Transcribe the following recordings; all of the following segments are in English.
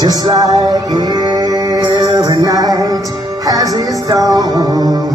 Just like every night has its dawn.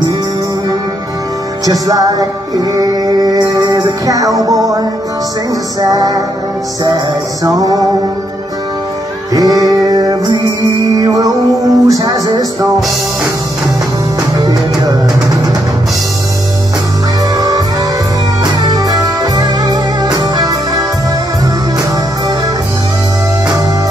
Just like every cowboy sings a sad, sad song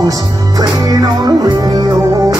songs playing on the radio.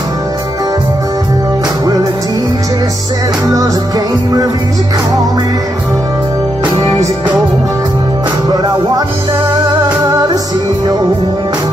Well, the DJ said love's a game of easy come and easy go. But I wonder to see you,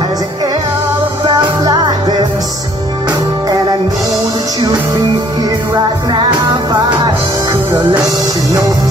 has it ever felt like this? And I know that you'd be here right now if I could have let you know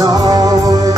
sad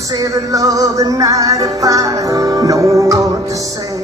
I love the night if I know what to say.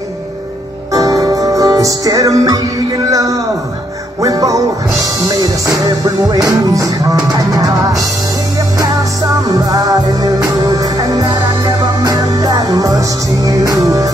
Instead of making love, we both made our separate ways. And now I see you found somebody new, and that I never meant that much to you.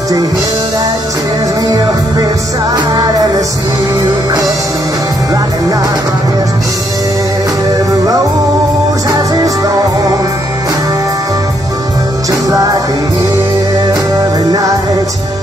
To hear that tears me up inside, and to see you cuss me like a knife,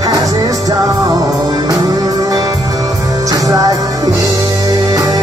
has its dawn. Just like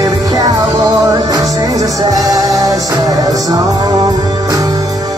every cowboy sings a sad, sad song.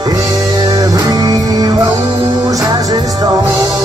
Every rose has its thorn.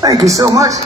Thank you so much.